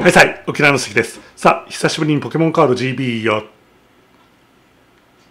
はいさい、沖縄の関です。さあ、久しぶりにポケモンカード GB や、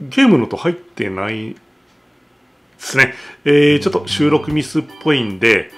ゲームのと入ってないですね。えー、ちょっと収録ミスっぽいんで、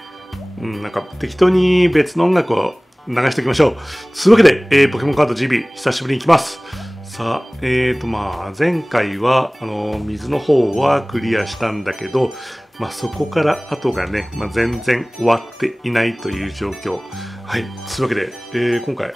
うん、なんか適当に別の音楽を流しておきましょう。そういうわけで、えー、ポケモンカード GB、久しぶりに行きます。さあ、えーとまあ、前回は、あの、水の方はクリアしたんだけど、まあ、そこから後がね、まあ、全然終わっていないという状況。はい。そういうわけで、えー今回、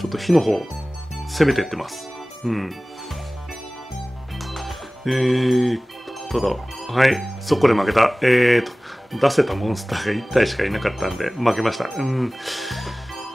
ちょっと火の方、攻めてってます。うん。えー、ただ、はい。そこで負けた。えーと、出せたモンスターが1体しかいなかったんで、負けました。うん。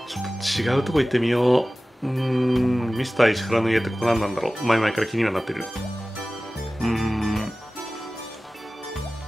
ちょっと違うとこ行ってみよう。うーん、ミスター石原の家ってこと何なんだろう。前々から気にはなってる。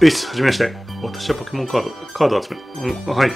うーん。よし、はじめまして。私はポケモンカード、カード集める。うん、はい。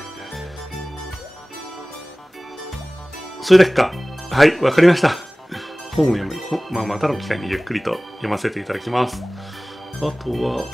それだけか。はい、わかりました。本を読む。まあ、またの機会にゆっくりと読ませていただきます。あとは、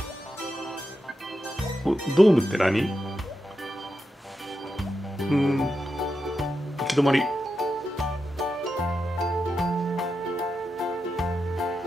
ドームって何？うん、行き止まり。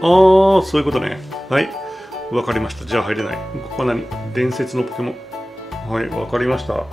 あー、そういうことね。はい。わかりました。じゃあ入れない。ここは何伝説のポケモン。はい、わかりました。は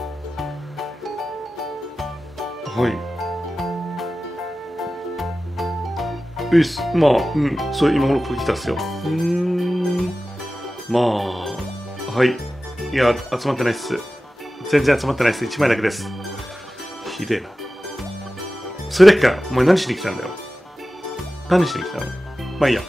い。よし、まあ、うん、そう、今頃ここ来たっすよ。うん、まあ、はい。いや、集まってないっす。全然集まってないっす。1枚だけです。ひでえな。それだけか。お前何しに来たんだよ。何しに来たの？まあいいや。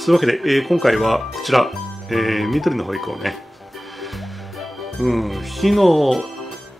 そういうわけで、えー今回はこちら、えー緑の方行こうね。うん、火の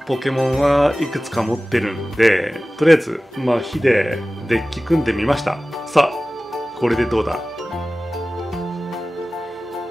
ポケモンはいくつか持ってるんで、とりあえず、まあ火でデッキ組んでみました。さあ、これでどうだ？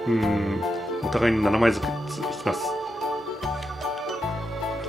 うん、お互いに7枚ずつ引きます。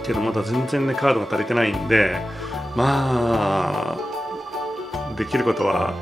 けどまだ全然ね、カードが足りてないんで、まあ、できることは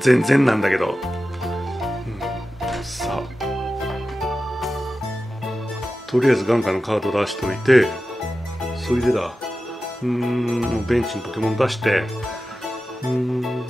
全然なんだけど、さあ。とりあえず眼下のカード出しておいてそれでだ。うんもうベンチにポケモン出して。うん。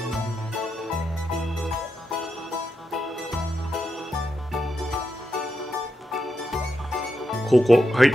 高校。はい。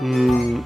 うん。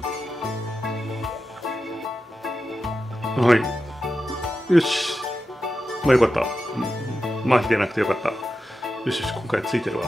はいよしまあよかった。うんま、ひでなくてよかった。よしよし、今回ついてるわ。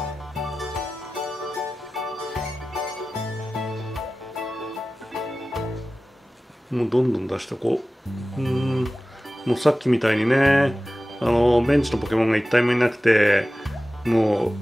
もうどんどん出しておこう。うん、もうさっきみたいにね、あの、ベンチのポケモンが一体もいなくて、も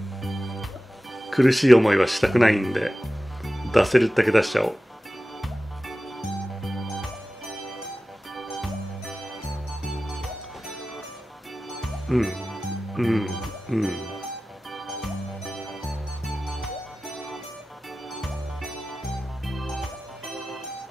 う、苦しい思いはしたくないんで、出せるだけ出しちゃおう。うん、うん、うん。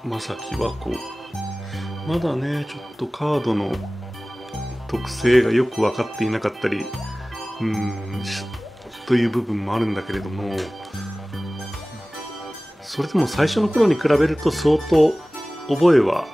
まさきはこう、まだね、ちょっとカードの特性がよく分かっていなかったり、うん、という部分もあるんだけれども、それでも最初の頃に比べると相当覚えは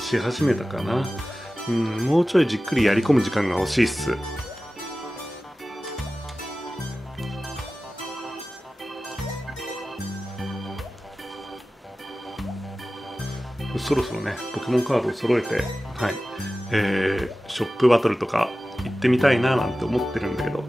し始めたかな。うん、もうちょいじっくりやり込む時間が欲しいっす。そろそろね、ポケモンカードを揃えて、はい、えー、ショップバトルとか行ってみたいななんて思ってるんだけど。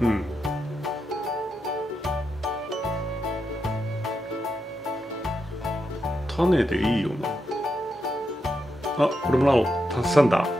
うん。種でいいよな。あ、これもらおう。タサンダー。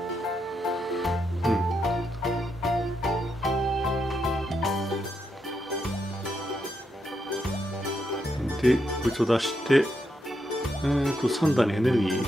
うん。で、こいつを出して、えっ、ー、と、サンダーにエネルギー。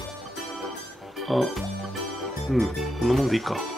あ、うん、こんなもんでいいか。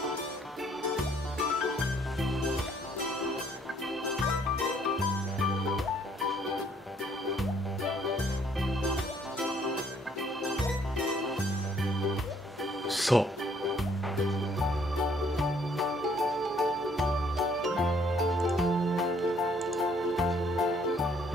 さあ。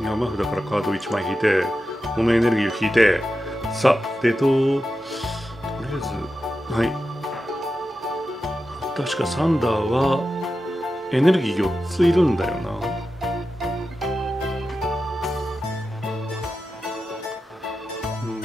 山札からカードを1枚引いてこのエネルギーを引いてさあデートとりあえずはい。確かサンダーはエネルギー4ついるんだよな。うん。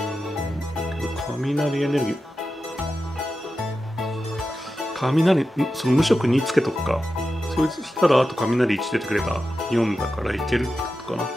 雷エネルギー雷その無色2つけとくか。そいつしたらあと雷1出てくれた。4だからいけるってことかな。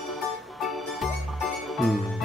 うん。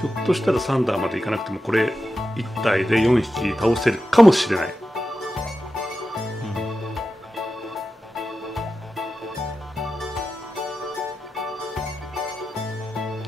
ひょっとしたらサンダーまでいかなくてもこれ1体で4匹倒せるかもしれない、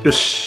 よし。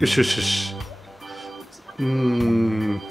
よしよしよし。うーん。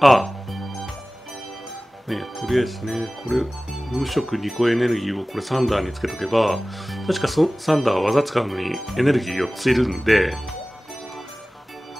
あ。あねとりあえずねこれ無色2個エネルギーをこれサンダーにつけとけば確かそサンダーは技使うのにエネルギー4ついるんで。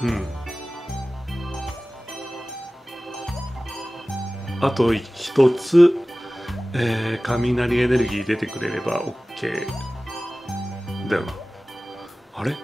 うん。あと1つ、えー、雷エネルギー出てくれれば OK だよな。あれ？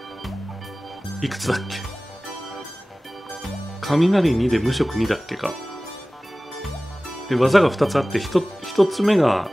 いくつだっけ？雷2で無色2だっけか。で技が2つあって 1, 1つ目が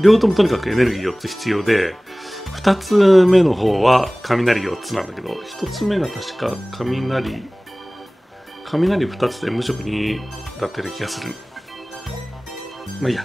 両方ともとにかくエネルギー4つ必要で2つ目の方は雷4つなんだけど1つ目が確か雷雷2つで無色2だったような気がする。まあいいや。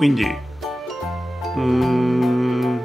ウィンディー。うん。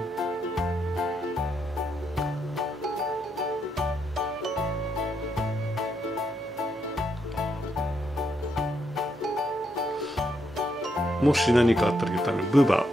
もし何かあったら言ったらブーバ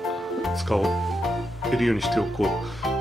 ー使おう。るようにしておこう。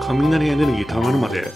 雷エネルギーたまるまで。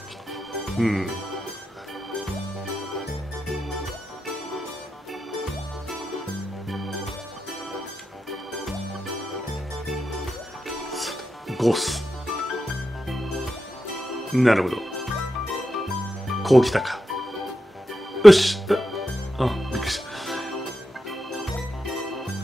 うん。ゴース。なるほど。こうきたか。よし。あびっくりした。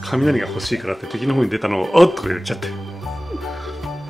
雷が欲しいからって敵の方に出たのをおっとか言っちゃって。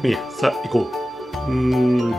いいやさあ行こう。うーん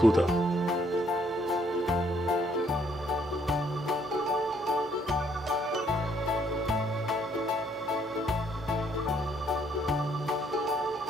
どうだ？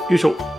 よいしょ。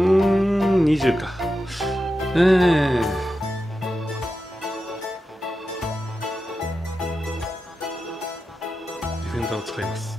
うーん20か。ええ。ディフェンダーを使います。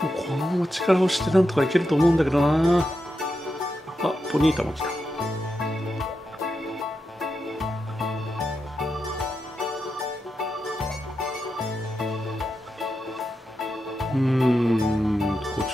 このまま力をしてなんとかいけると思うんだけどな。あポニータも来た。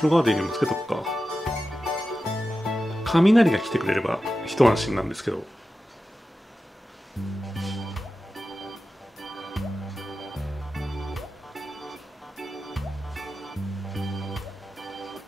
のガーデンにもつけとくか。雷が来てくれれば一安心なんですけど。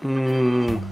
うん。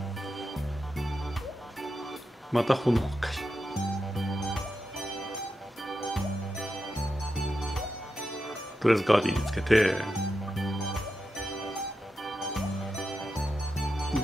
また炎かい。とりあえずガーディにつけて。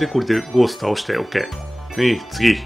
でこれでゴース倒して OK はい、次。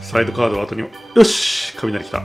サイドカードを後に。よし雷来た。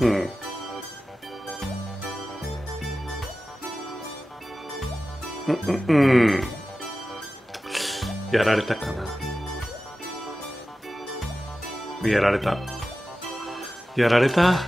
うん。うんうんうん。やられたかな。やられた。やられた。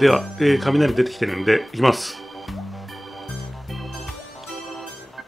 では、えー、雷出てきてるんでいきます。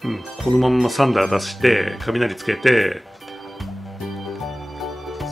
うんこのままサンダー出して雷つけて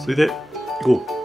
それでいこう。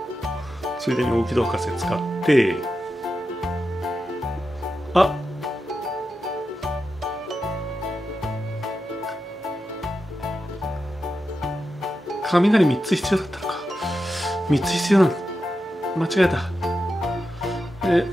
ついでに大木戸博士使ってあ雷3つ必要だったのか。3つ必要なの。間違えた。え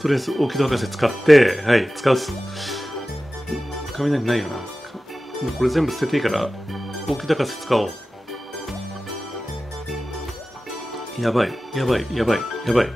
とりあえず大木戸博士使ってはい使う雷ないよな。これ全部捨てていいから大木戸博士使おう。やばいやばいやばいやばい。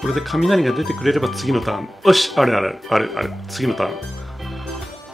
これで雷が出てくれれば次のターン。よしあれあれあれあれ次のターン。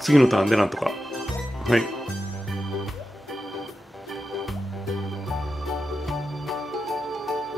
次のターンでなんとか。はい。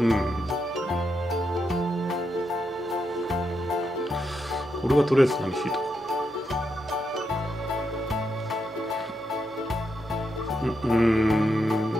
うん。これはとりあえず何引いとこ。ううーん。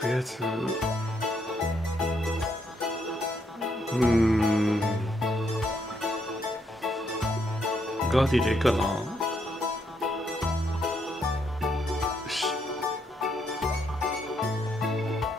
とりあえず。うーん。ガーディでいいかな。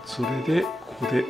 それでここで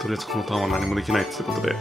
とりあえずこのターンは何もできないということで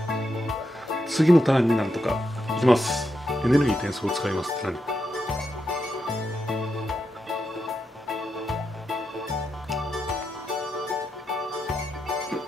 次のターンになんとかいきます。エネルギー転送を使いますって何？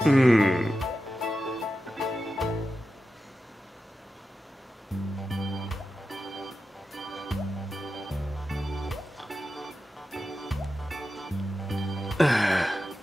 うん。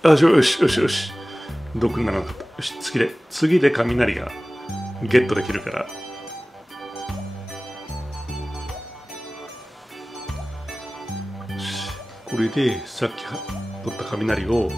あよしよしよしよし。毒にならなかった。よし次で次で雷がゲットできるから。これでさっき取った雷を、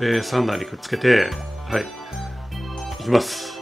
えー、サンダーにくっつけてはい。いきます。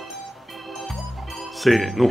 せーの。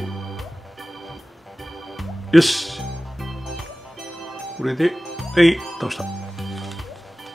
よし。これではい倒した。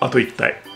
あと1体。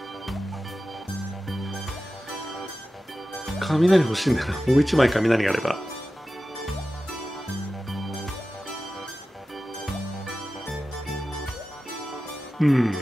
雷欲しいんだな。もう1枚雷があれば。うん。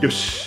よし。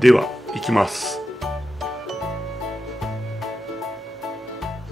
では行きます。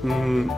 うん。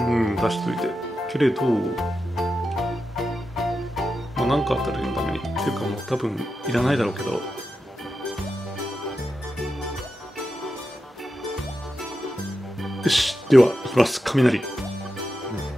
うん出しといて。けれどまあ何かあった時のためにっていうかもう多分いらないだろうけど。よしでは行きます。雷、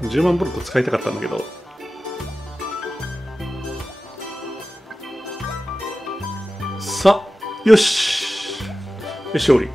うん、10万ボルト使いたかったんだけどよし。勝利。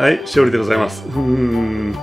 はい勝利でございます。うん。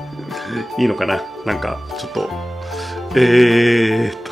いいのかな？なんかちょっと。えー、っと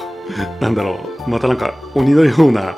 なんだろう。またなんか鬼のような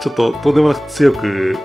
ちょっととんでもなく強く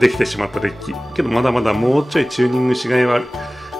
できてしまったデッキ。けどまだまだもうちょいチューニングしがいは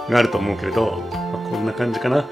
があると思うけれど、まあ、こんな感じかな。よ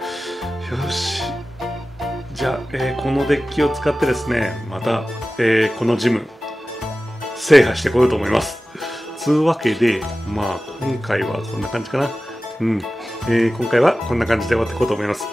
し。じゃあ、えー、このデッキを使ってですねまた、えー、このジム制覇してこようと思いますつうわけでまあ今回はこんな感じかなうんえー、今回はこんな感じで終わっていこうと思います。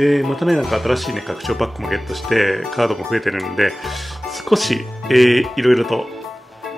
えー、またね、なんか新しいね、拡張パックもゲットして、カードも増えてるんで、少し、えー、いろいろと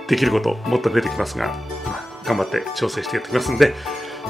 できることもっと増えてきますが、ま、頑張って調整してやってきますんで、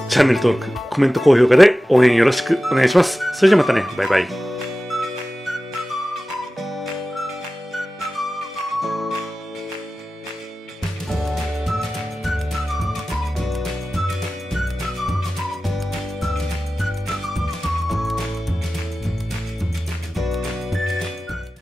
チャンネル登録、コメント、高評価で応援よろしくお願いします。それじゃまたね、バイバイ。